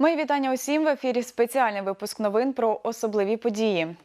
Мої вітання усім в ефірі. Спеціальний випуск новин про особливі події.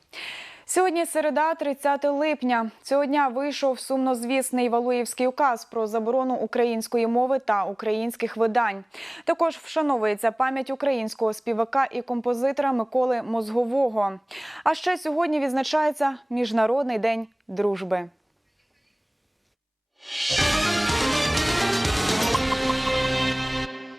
Сьогодні середа, 30 липня. Цього дня вийшов сумнозвісний Валуївський указ про заборону української мови та українських видань. Також вшановується пам'ять українського співака і композитора Миколи Мозгового. А ще сьогодні відзначається Міжнародний день дружби.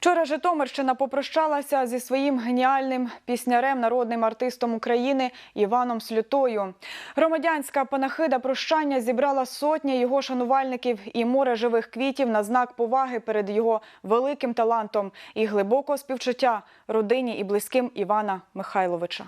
Вчора Житомирщина попрощалася зі своїм геніальним піснярем, народним артистом України Іваном Слютою. Громадянська панахида прощання зібрала сотні його шанувальників і море живих квітів на знак поваги перед його великим талантом і глибокого співчуття родині і близьким Івана Михайловича.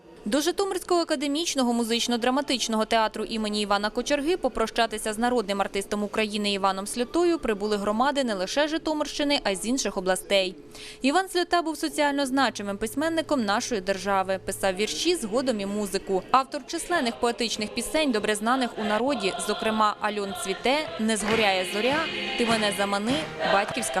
До Житомирського академічного музично-драматичного театру імені Івана Кочерги попрощатися з народним артистом України Іваном Сльотою прибули громади не лише Житомирщини, а й з інших областей. Іван Сльота був соціально значимим письменником нашої держави. Писав вірші, згодом і музику. Автор численних поетичних пісень, добре знаних у народі, зокрема «Альон цвіте», «Не згоряє зоря», «Ти мене замани», «Батьківська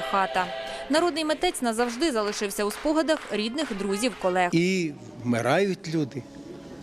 хата». Народний митець назавжди залишився у спогадах рідних, друзів, колег. І вмирають люди,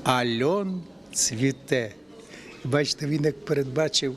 а льон цвіте. Бачите, він як передбачив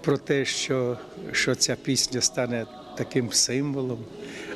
про те, що, що ця пісня стане таким символом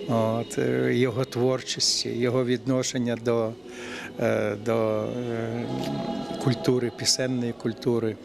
от, е, його творчості, його відношення до, е, до е, культури, пісенної культури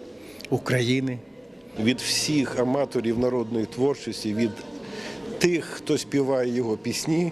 України. від всіх аматорів народної творчості, від тих, хто співає його пісні,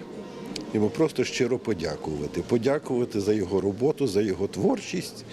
йому просто щиро подякувати. Подякувати за його роботу, за його творчість.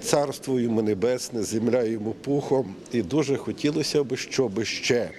Царство йому небесне, земля йому пухом. І дуже хотілося б, щоб ще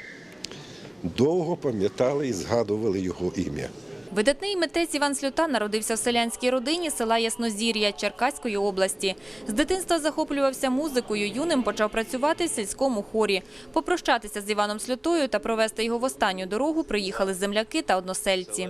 довго пам'ятали і згадували його ім'я. Видатний митець Іван Сльота народився в селянській родині села Яснозір'я Черкаської області. З дитинства захоплювався музикою. Юним почав працювати в сільському хорі. Попрощатися з Іваном Сльотою та провести його в останню дорогу приїхали земляки та односельці.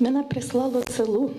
Мене прислало село,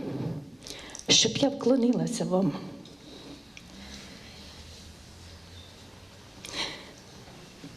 щоб я вклонилася вам.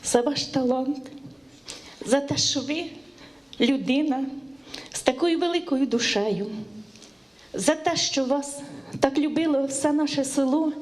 За ваш талант, за те, що ви людина такою великою душею, за те, що вас так любило все наше село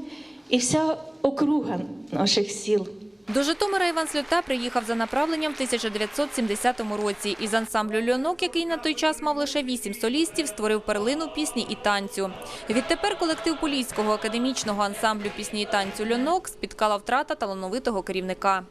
і вся округа наших сіл. До Житомира Іван Сльота приїхав за направленням в 1970 році. Із ансамблю «Льонок», який на той час мав лише вісім солістів, створив перлину пісні і танцю. Відтепер колектив Поліського академічного ансамблю пісні і танцю «Льонок» спіткала втрата талановитого керівника.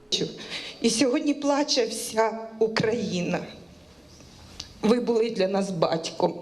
І сьогодні плаче вся Україна. Ви були для нас батьком.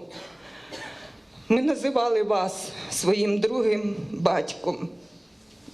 Ми називали вас своїм другим батьком.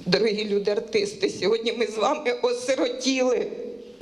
Дорогі люди артисти, сьогодні ми з вами осиротіли.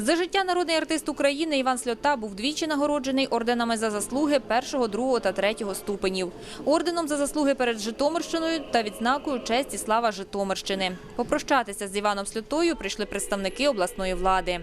За життя народний артист України Іван Сльота був двічі нагороджений орденами за заслуги першого, другого та третього ступенів, орденом за заслуги перед Житомирщиною та відзнакою честь і слава Житомирщини. Попрощатися з Іваном Сльотою прийшли представники обласної влади.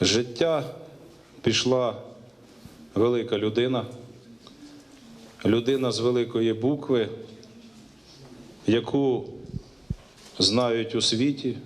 Життя пішла велика людина, людина з великої букви, яку знають у світі,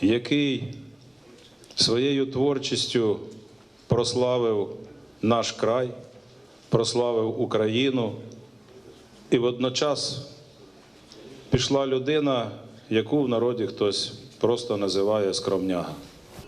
який своєю творчістю прославив наш край, прославив Україну, і водночас пішла людина, яку в народі хтось просто називає скромняга.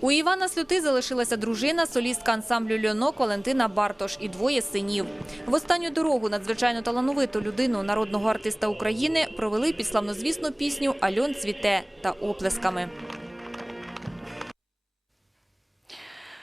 У Івана Сльоти залишилася дружина, солістка ансамблю «Льонок» Валентина Бартош і двоє синів. В останню дорогу надзвичайно талановиту людину народного артиста України провели під славнозвісну пісню «Альон цвіте» та оплесками.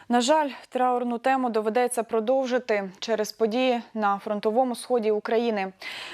На жаль, траурну тему доведеться продовжити через події на фронтовому сході України.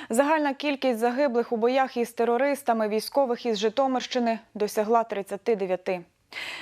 Загальна кількість загиблих у боях із терористами військових із Житомирщини досягла 39.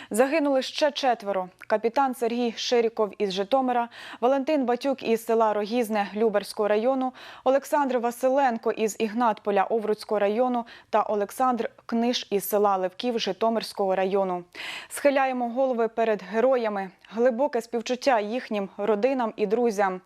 Загинули ще четверо: капітан Сергій Ширіков із Житомира, Валентин Батюк із села Рогізне Люберського району, Олександр Василенко із Ігнатполя Овруцького району та Олександр Книж із села Левків Житомирського району. Схиляємо голови перед героями, глибоке співчуття їхнім родинам і друзям.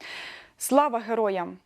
Слава героям!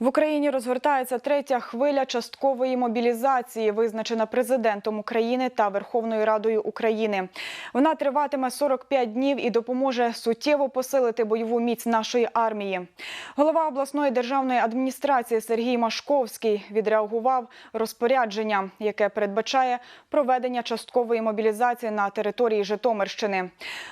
В Україні розгортається третя хвиля часткової мобілізації, визначена президентом України та Верховною Радою України. Вона триватиме 45 днів і допоможе суттєво посилити бойову міць нашої армії. Голова обласної державної адміністрації Сергій Машковський відреагував розпорядження, яке передбачає проведення часткової мобілізації на території Житомирщини.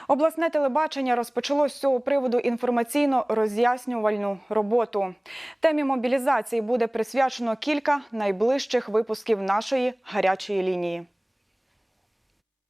Обласне телебачення розпочало з цього приводу інформаційно роз'яснювальну роботу. Темі мобілізації буде присвячено кілька найближчих випусків нашої гарячої лінії.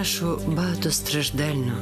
нашу багатостраждальну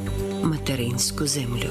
материнську землю.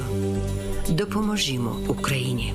Допоможімо Україні.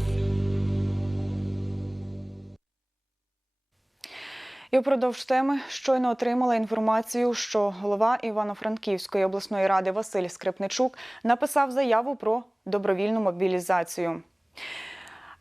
І впродовж теми щойно отримала інформацію, що голова Івано-Франківської обласної ради Василь Скрипничук написав заяву про добровільну мобілізацію.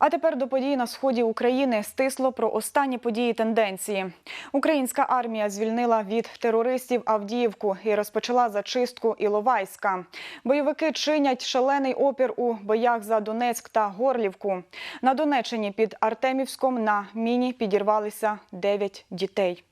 А тепер до подій на сході України стисло про останні події тенденції. Українська армія звільнила від терористів Авдіївку і розпочала зачистку Іловайська. Бойовики чинять шалений опір у боях за Донецьк та Горлівку. На Донеччині під Артемівськом на міні підірвалися 9 дітей.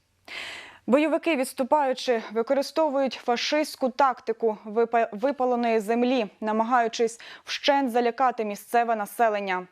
Бойовики, відступаючи, використовують фашистську тактику випа- випаленої землі, намагаючись вщент залякати місцеве населення.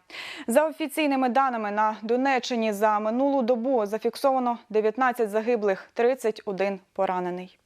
За офіційними даними на Донеччині за минулу добу зафіксовано 19 загиблих, 31 поранений.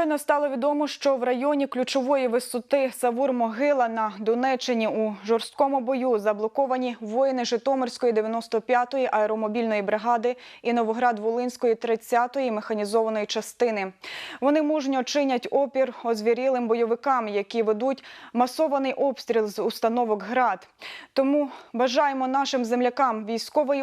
Щойно стало відомо, що в районі ключової висоти Савур-Могила на Донеччині у жорсткому бою заблоковані воїни Житомирської 95-ї аеромобільної бригади і Новоград-Волинської 30-ї механізованої частини. Вони мужньо чинять опір озвірілим бойовикам, які ведуть масований обстріл з установок ГРАД. Тому бажаємо нашим землякам військової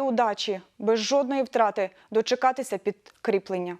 удачі, без жодної втрати дочекатися підкріплення.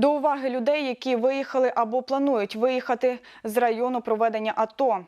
До уваги людей, які виїхали або планують виїхати з району проведення АТО.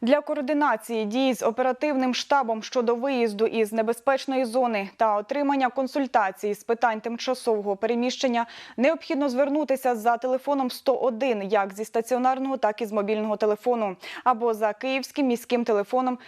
Для координації дій з оперативним штабом щодо виїзду із небезпечної зони та отримання консультацій з питань тимчасового переміщення необхідно звернутися за телефоном 101 як зі стаціонарного, так і з мобільного телефону або за київським міським телефоном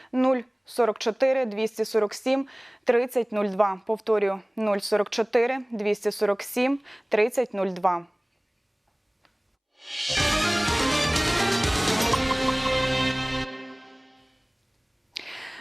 044 247 3002. Повторюю 044 247 3002.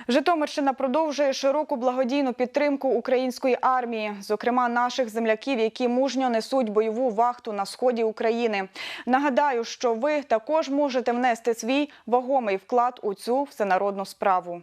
Житомирщина продовжує широку благодійну підтримку української армії, зокрема наших земляків, які мужньо несуть бойову вахту на сході України. Нагадаю, що ви також можете внести свій вагомий вклад у цю всенародну справу.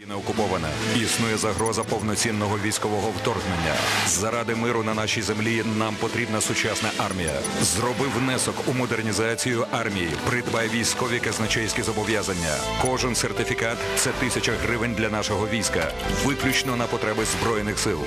Країна окупована. Існує загроза повноцінного військового вторгнення. Заради миру на нашій землі нам потрібна сучасна армія. Зроби внесок у модернізацію армії. Придбай військові казначейські зобов'язання. Кожен сертифікат це тисяча гривень для нашого війська, виключно на потреби збройних сил.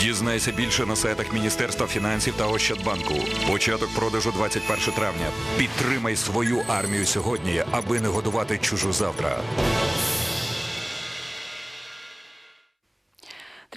Дізнайся більше на сайтах Міністерства фінансів та Ощадбанку. Початок продажу 21 травня. Підтримай свою армію сьогодні, аби не годувати чужу завтра.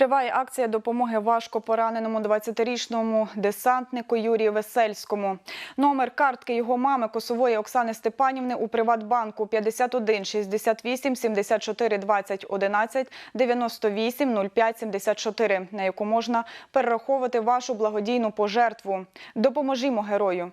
Триває акція допомоги важко пораненому 20-річному десантнику Юрію Весельському. Номер картки його мами Косової Оксани Степанівни у Приватбанку 51 68 74 20 11 98 05 74, на яку можна перераховувати вашу благодійну пожертву. Допоможімо герою.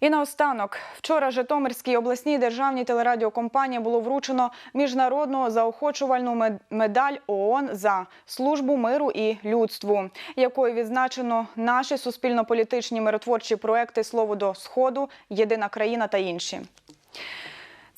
І наостанок, вчора Житомирській обласній державній телерадіокомпанії було вручено міжнародну заохочувальну мед- медаль ООН за службу миру і людству, якою відзначено наші суспільно-політичні миротворчі проекти Слово до Сходу, Єдина країна та інші.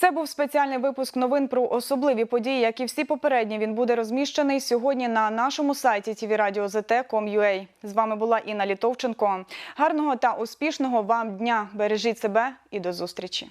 Це був спеціальний випуск новин про особливі події, як і всі попередні. Він буде розміщений сьогодні на нашому сайті tvradio.zt.com.ua. З вами була Інна Літовченко. Гарного та успішного вам дня! Бережіть себе і до зустрічі!